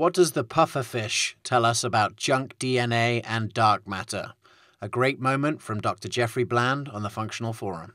What does the pufferfish tell us about junk DNA and dark matter? A great moment from Dr. Jeffrey Bland on the Functional Forum.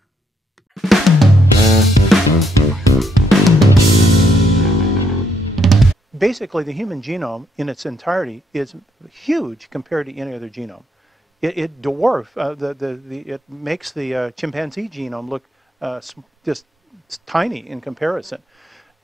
Basically, the human genome in its entirety is huge compared to any other genome. It, it dwarfs, uh, the, the, the, it makes the uh, chimpanzee genome look uh, just tiny in comparison.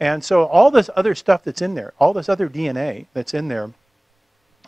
And so all this other stuff that's in there, all this other DNA that's in there,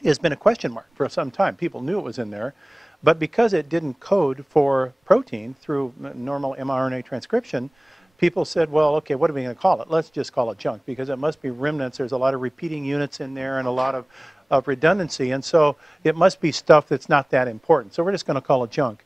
has been a question mark for some time. People knew it was in there, but because it didn't code for protein through normal mRNA transcription, people said, well, okay, what are we going to call it? Let's just call it junk because it must be remnants. There's a lot of repeating units in there and a lot of, of redundancy, and so it must be stuff that's not that important. So we're just going to call it junk.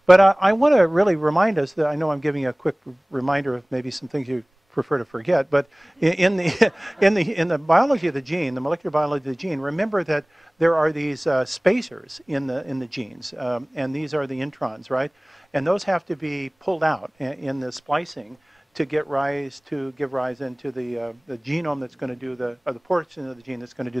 But uh, I want to really remind us that I know I'm giving you a quick reminder of maybe some things you prefer to forget, but in the, in the, in the biology of the gene, the molecular biology of the gene, remember that there are these uh, spacers in the, in the genes, um, and these are the introns, right? And those have to be pulled out in, in the splicing to get rise to give rise into the, uh, the genome that's going to do the or the portion of the gene that's going to do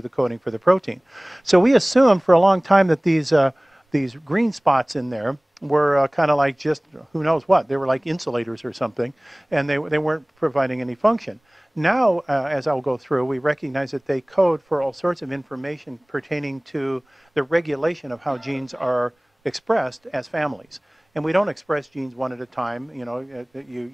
the coding for the protein. So we assumed for a long time that these uh, these green spots in there were uh, kind of like just who knows what. They were like insulators or something, and they, they weren't providing any function. Now, uh, as I'll go through, we recognize that they code for all sorts of information pertaining to the regulation of how genes are expressed as families. And we don't express genes one at a time. You know, uh, you,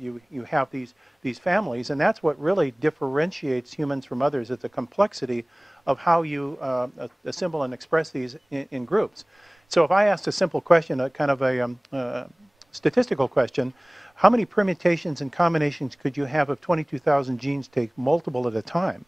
you, you have these, these families, and that's what really differentiates humans from others, is the complexity of how you uh, assemble and express these in, in groups. So if I asked a simple question, a kind of a um, uh, statistical question, how many permutations and combinations could you have of 22,000 genes take multiple at a time?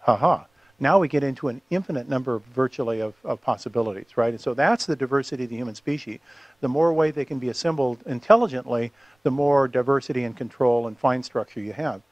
Haha. -ha. Now we get into an infinite number virtually of, of possibilities, right? And so that's the diversity of the human species. The more way they can be assembled intelligently, the more diversity and control and fine structure you have.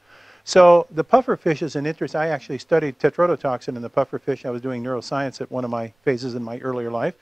So the pufferfish is an interest. I actually studied tetrodotoxin in the pufferfish. I was doing neuroscience at one of my phases in my earlier life.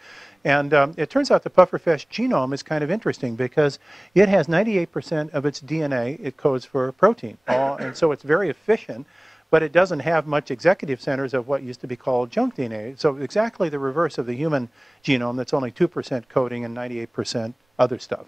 And um, it turns out the pufferfish genome is kind of interesting because it has 98% of its DNA, it codes for protein. All, and so it's very efficient, but it doesn't have much executive centers of what used to be called junk DNA. So exactly the reverse of the human genome that's only 2% coding and 98% other stuff.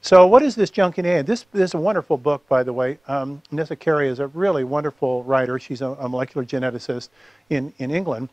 So what is this junk DNA? This, this is a wonderful book, by the way. Um, Nessa Carey is a really wonderful writer. She's a, a molecular geneticist in, in England.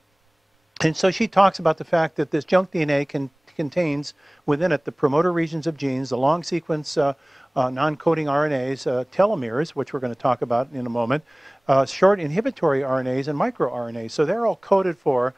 And so she talks about the fact that this junk DNA can, contains within it the promoter regions of genes, the long sequence uh, uh, non-coding RNAs, uh, telomeres, which we're going to talk about in a moment, uh, short inhibitory RNAs, and microRNAs. So they're all coded for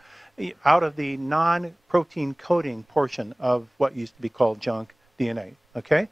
out of the non-protein coding portion of what used to be called junk DNA. Okay?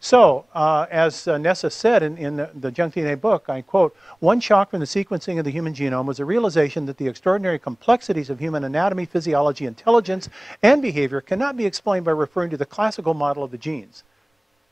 So, uh, as uh, Nessa said in, in the, the, Junk DNA book, I quote, one shock from the sequencing of the human genome was the realization that the extraordinary complexities of human anatomy, physiology, intelligence, and behavior cannot be explained by referring to the classical model of the genes.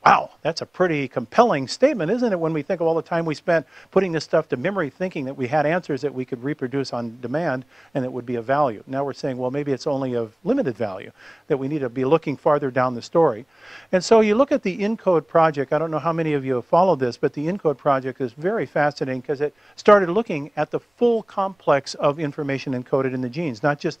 Wow, that's a pretty compelling statement, isn't it, when we think of all the time we spent putting this stuff to memory thinking that we had answers that we could reproduce on demand and that would be of value. Now we're saying, well, maybe it's only of limited value, that we need to be looking farther down the story. And so you look at the ENCODE project. I don't know how many of you have followed this, but the ENCODE project is very fascinating because it started looking at the full complex of information encoded in the genes, not just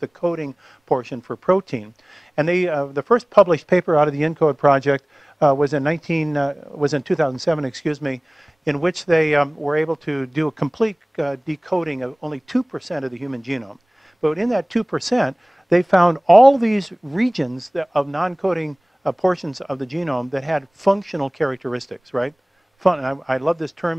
the coding portion for protein. And they, uh, the first published paper out of the ENCODE project uh, was in 19 uh, was in 2007, excuse me, in which they um, were able to do a complete uh, decoding of only 2% of the human genome. But in that 2%, they found all these regions that, of non-coding uh, portions of the genome that had functional characteristics, right? Fun, I, I love this term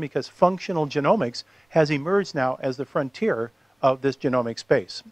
because functional genomics has emerged now as the frontier of this genomic space.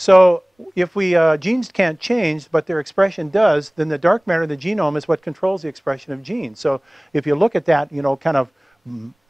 So if we uh, genes can't change, but their expression does, then the dark matter of the genome is what controls the expression of genes. So if you look at that, you know, kind of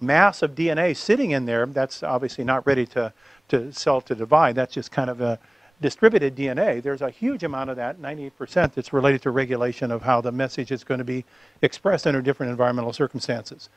mass of DNA sitting in there, that's obviously not ready to, to cell to divide. That's just kind of a distributed DNA. There's a huge amount of that, 98%, that's related to regulation of how the message is going to be expressed under different environmental circumstances.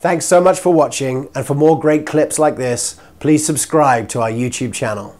Thanks so much for watching, and for more great clips like this, please subscribe to our YouTube channel.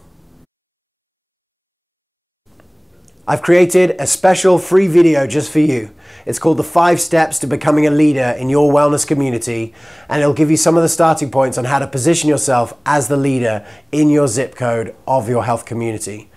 I've created a special free video just for you. It's called The Five Steps to Becoming a Leader in Your Wellness Community, and it'll give you some of the starting points on how to position yourself as the leader in your zip code of your health community.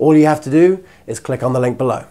All you have to do is click on the link below.